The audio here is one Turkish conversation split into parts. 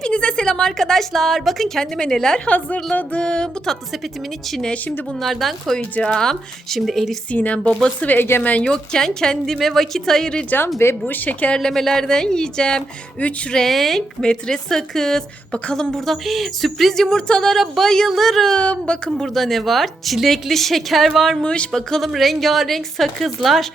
Hepinize selam arkadaşlar. Bakın kendime neler hazırladım. Bu tatlı sepetimin içine şimdi bunlardan koyacağım. Şimdi Elif Sinem babası ve Egemen yokken kendime vakit ayıracağım ve bu şekerlemelerden yiyeceğim. Üç renk metre sakız. Bakalım burada sürpriz yumurtalara bayılırım. Bakın burada ne var? Çilekli şeker varmış. Bakalım rengarenk sakızlar.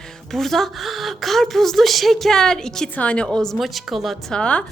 Burada karpuzlu şeker. iki tane ozmo çikolata.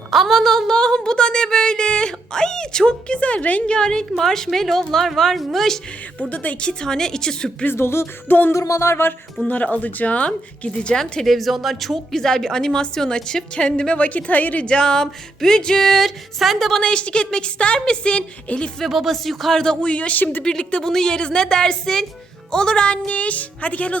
Aman Allah'ım bu da ne böyle? Ay çok güzel rengarenk marshmallowlar varmış. Burada da iki tane içi sürpriz dolu dondurmalar var. Bunları alacağım. Gideceğim televizyondan çok güzel bir animasyon açıp kendime vakit ayıracağım. Bücür sen de bana eşlik etmek ister misin? Elif ve babası yukarıda uyuyor. Şimdi birlikte bunu yeriz ne dersin? Olur anneş. Hadi gel o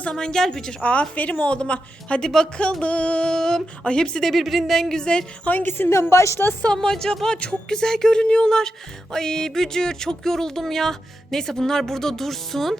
zaman gel Bücür. Aferin oğluma. Hadi bakalım. Ay hepsi de birbirinden güzel. Hangisinden başlasam acaba? Çok güzel görünüyorlar. Ay Bücür çok yoruldum ya. Neyse bunlar burada dursun.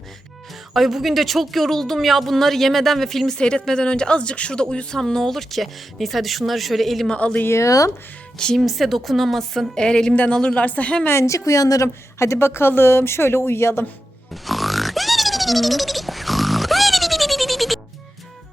Ay bugün de çok yoruldum ya. Bunları yemeden ve filmi seyretmeden önce azıcık şurada uyusam ne olur ki? Neyse hadi şunları şöyle elime alayım. Kimse dokunamasın. Eğer elimden alırlarsa hemencik uyanırım. Hadi bakalım şöyle uyuyalım.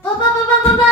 Baba baba baba.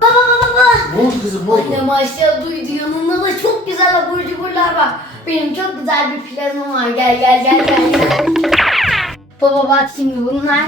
Baba baba baba. Ne oldu kızım ne oldu? Annem aşağı duydu yanında da çok güzel abur cuburlar var. Benim çok güzel bir planım var. Gel gel gel gel. gel. baba bak şimdi bunlar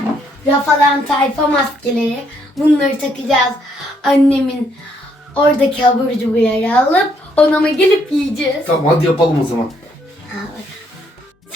rafadan tayfa maskeleri. Bunları takacağız. Annemin oradaki abur cuburları alıp ona mı gelip yiyeceğiz. Tamam hadi yapalım o zaman. Ha, bak.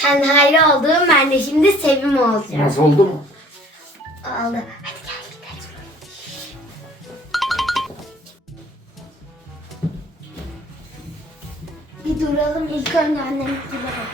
Sen hayri oldun ben de şimdi sevim olacağım. Nasıl oldu mu? Aldı. Hadi gel gidelim. Bir duralım ilk önce bak.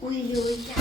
Uyuyor uyuyor.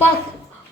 Bak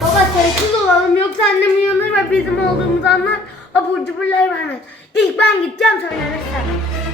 baba sessiz olalım yoksa annem uyanır ve bizim olduğumuzu anlar. Abur cuburları vermez. İlk ben gideceğim söylemezsen.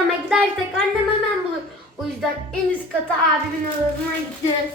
Odama gidersek annem hemen bulur. O yüzden en üst kata abimin odasına gideceğiz.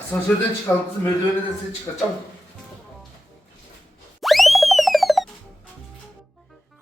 Asansörden çıkalım kızım merdivenlerden seni çıkar çabuk.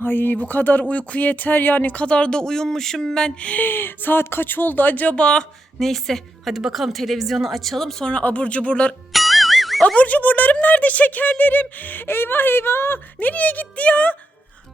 Ay bu kadar uyku yeter ya ne kadar da uyumuşum ben. Saat kaç oldu acaba? Neyse hadi bakalım televizyonu açalım sonra abur cuburlar... abur cuburlarım nerede şekerlerim? Eyvah eyvah nereye gitti ya?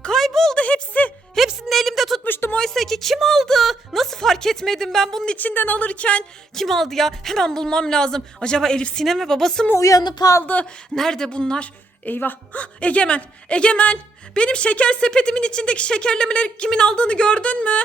Kayboldu hepsi. Hepsini elimde tutmuştum oysa ki kim aldı? Nasıl fark etmedim ben bunun içinden alırken? Kim aldı ya? Hemen bulmam lazım. Acaba Elif Sinem ve babası mı uyanıp aldı? Nerede bunlar? Eyvah. Hah, Egemen. Egemen. Benim şeker sepetimin içindeki şekerlemeleri kimin aldığını gördün mü?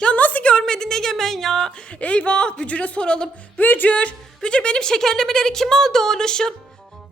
Ya nasıl görmedin Egemen ya? Eyvah Bücür'e soralım. Bücür. Bücür benim şekerlemeleri kim aldı oğluşum?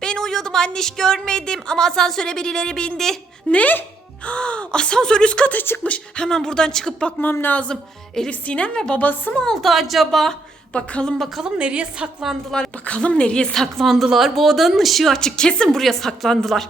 Ben uyuyordum anneş görmedim ama asansöre birileri bindi. Ne? Asansör üst kata çıkmış. Hemen buradan çıkıp bakmam lazım. Elif Sinem ve babası mı aldı acaba? Bakalım bakalım nereye saklandılar. Bakalım nereye saklandılar. Bu odanın ışığı açık. Kesin buraya saklandılar.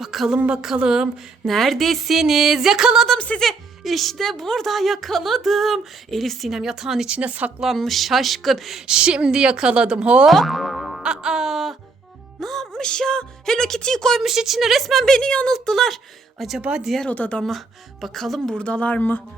Bakalım bakalım. Neredesiniz? Yakaladım sizi. İşte burada yakaladım. Elif Sinem yatağın içine saklanmış şaşkın. Şimdi yakaladım. Hop. Aa. Ne yapmış ya? Hello Kitty'yi koymuş içine resmen beni yanılttılar. Acaba diğer odada mı? Bakalım buradalar mı?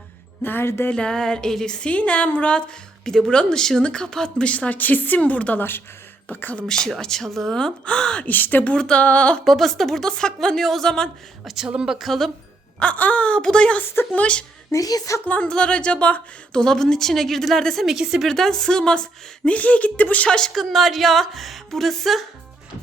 Neredeler? Elif, Sinem, Murat. Bir de buranın ışığını kapatmışlar. Kesin buradalar. Bakalım ışığı açalım. Ah, İşte burada. Babası da burada saklanıyor o zaman. Açalım bakalım. Aa bu da yastıkmış. Nereye saklandılar acaba? Dolabın içine girdiler desem ikisi birden sığmaz. Nereye gitti bu şaşkınlar ya? Burası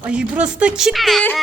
Ay burası da kilitli.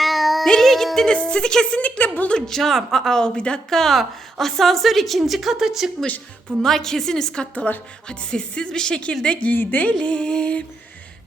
Nereye gittiniz? Sizi kesinlikle bulacağım. Aa bir dakika. Asansör ikinci kata çıkmış. Bunlar kesin üst kattalar. Hadi sessiz bir şekilde gidelim.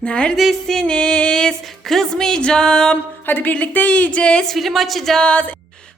Neredesiniz? Kızmayacağım. Hadi birlikte yiyeceğiz. Film açacağız.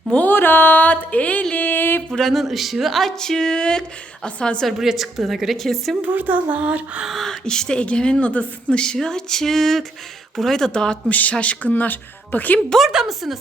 Murat, Elif, buranın ışığı açık. Asansör buraya çıktığına göre kesin buradalar. İşte Egemen'in odasının ışığı açık. Burayı da dağıtmış şaşkınlar. Bakayım burada mısınız?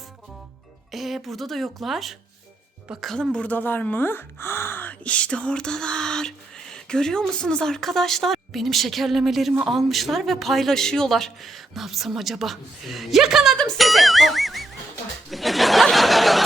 Ee burada da yoklar. Bakalım buradalar mı? İşte oradalar. Görüyor musunuz arkadaşlar? Benim şekerlemelerimi almışlar ve paylaşıyorlar. Ne yapsam acaba? Yakaladım sizi.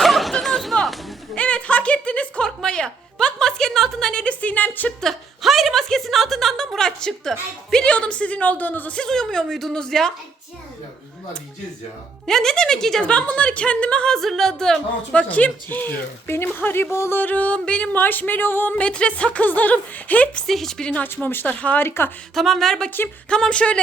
Korktunuz mu? Evet hak ettiniz korkmayı. Bak maskenin altından Elif Sinem çıktı. Hayri maskesinin altından da Murat çıktı. Biliyordum sizin olduğunuzu. Siz uyumuyor muydunuz ya? Ya biz bunlar yiyeceğiz ya. Ya ne demek yiyeceğiz? Ben bunları kendime hazırladım. Ama çok Bakayım. canım çekti ya. Benim haribolarım, benim marshmallow'um, metre sakızlarım hepsi hiçbirini açmamışlar. Harika. Tamam ver bakayım. Tamam şöyle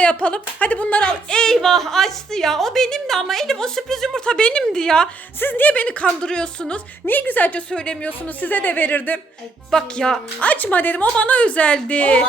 yapalım. Hadi bunları al. Eyvah açtı ya. O benimdi ama Elif o sürpriz yumurta benimdi ya. Siz niye beni kandırıyorsunuz? Niye güzelce söylemiyorsunuz? Size de verirdim. Bak ya açma dedim o bana özeldi.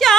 Ya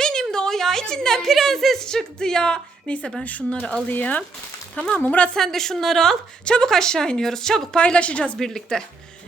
benim de o ya. İçinden prenses çıktı ya. Neyse ben şunları alayım. Tamam mı? Murat sen de şunları al. Çabuk aşağı iniyoruz. Çabuk paylaşacağız birlikte.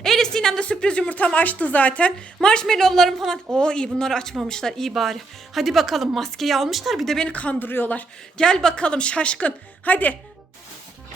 Elif Sinem de sürpriz yumurtamı açtı zaten. Marshmallowlarım falan. Oo iyi bunları açmamışlar. iyi bari. Hadi bakalım maskeyi almışlar bir de beni kandırıyorlar. Gel bakalım şaşkın. Hadi.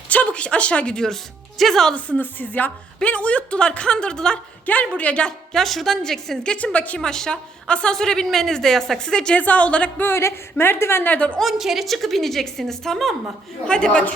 Çabuk aşağı gidiyoruz. Cezalısınız siz ya. Beni uyuttular, kandırdılar. Gel buraya gel. Gel şuradan ineceksiniz. Geçin bakayım aşağı. Asansöre binmeniz de yasak. Size ceza olarak böyle merdivenlerden 10 kere çıkıp ineceksiniz tamam mı? Hadi Daha bak.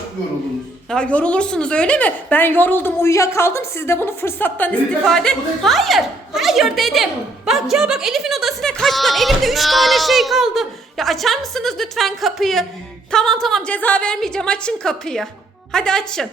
Ya yorulursunuz öyle mi? Ben yoruldum, uyuyakaldım. Siz de bunu fırsattan Elif, istifade. Hayır, hayır dedim. Bak ya bak Elif'in odasına kaçtılar. Elimde üç tane şey kaldı. Ya açar mısınız lütfen kapıyı? Tamam tamam ceza vermeyeceğim. Açın kapıyı. Hadi açın.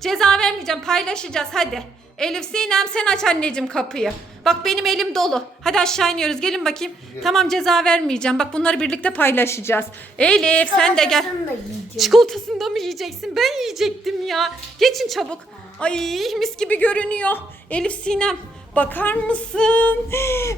Ceza vermeyeceğim. Paylaşacağız hadi. Elif Sinem sen aç anneciğim kapıyı. Bak benim elim dolu. Hadi aşağı iniyoruz. Gelin bakayım. Tamam ceza vermeyeceğim. Bak bunları birlikte paylaşacağız. Elif sen de gel. Çikolatasını da yiyeceğim. Çikolatasını da mı yiyeceksin? Ben yiyecektim ya. Geçin çabuk. Ay mis gibi görünüyor. Elif Sinem bakar mısın?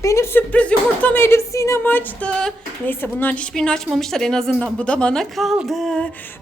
Benim sürpriz yumurtamı Elif Sinem açtı. Neyse bunların hiçbirini açmamışlar en azından. Bu da bana kaldı.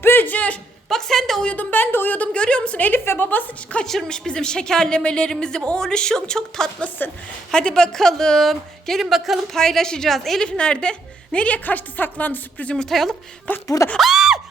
Bücür. Bak sen de uyudun ben de uyudum görüyor musun? Elif ve babası kaçırmış bizim şekerlemelerimizi. Oğluşum çok tatlısın. Hadi bakalım. Gelin bakalım paylaşacağız. Elif nerede? Nereye kaçtı saklandı sürpriz yumurtayı alıp? Bak burada. Aa!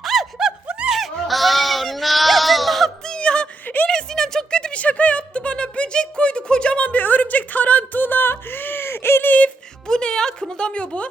Aa! Bu ne? Ya sen ne yaptın ya? Elif Sinem çok kötü bir şaka yaptı bana. Böcek koydu kocaman bir örümcek tarantula. Elif bu ne ya? Kımıldamıyor bu.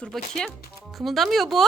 Dur bakayım. Kımıldamıyor bu.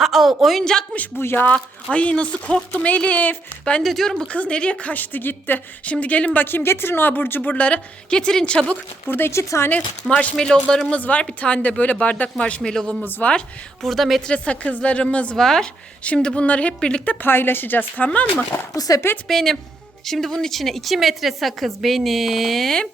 Aa oyuncakmış bu ya. Ay nasıl korktum Elif. Ben de diyorum bu kız nereye kaçtı gitti. Şimdi gelin bakayım getirin o abur cuburları. Getirin çabuk. Burada iki tane marshmallowlarımız var. Bir tane de böyle bardak marshmallowumuz var. Burada metre sakızlarımız var. Şimdi bunları hep birlikte paylaşacağız tamam mı? Bu sepet benim. Şimdi bunun içine 2 metre sakız benim.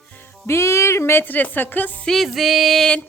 1 metre sakız sizin.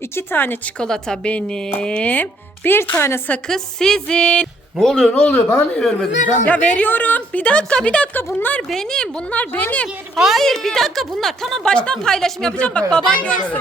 İki tane çikolata benim. Bir tane sakız sizin. Ne oluyor ne oluyor? Bana niye vermedin? Ben Ya veriyorum. Bir dakika bir dakika bunlar benim. Bunlar benim. benim. Hayır bir dakika bunlar. Tamam baştan dur. paylaşım Dur, yapacağım. dur, Bak baban paylaş. görsün.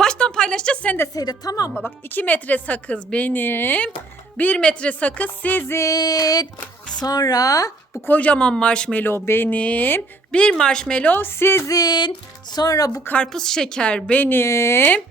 Baştan paylaşacağız sen de seyret tamam mı? Bak 2 metre sakız benim. 1 metre sakız sizin. Sonra bu kocaman marshmallow benim. Bir marshmallow sizin. Sonra bu karpuz şeker benim.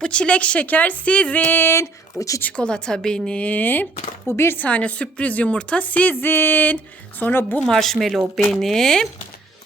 Bu çilek şeker sizin. Bu iki çikolata benim. Bu bir tane sürpriz yumurta sizin. Sonra bu marshmallow benim.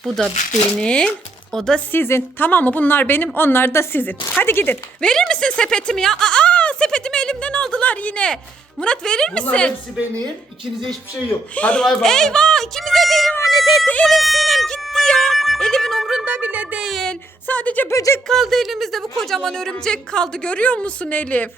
Bu da benim. O da sizin. Tamam mı? Bunlar benim, onlar da sizin. Hadi gidin. Verir misin sepetimi ya? Aa, sepetimi elimden aldılar yine. Murat verir misin? Bunlar hepsi benim. İkinize hiçbir şey yok. Hadi bay bay. Eyvah ikimize de ihanet etti. Elif Sinem gitti ya. Elif'in umrunda bile değil. Sadece böcek kaldı elimizde. Bu kocaman örümcek kaldı. Görüyor musun Elif?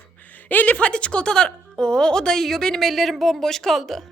Elif hadi çikolatalar. Oo, o da yiyor. Benim ellerim bomboş kaldı.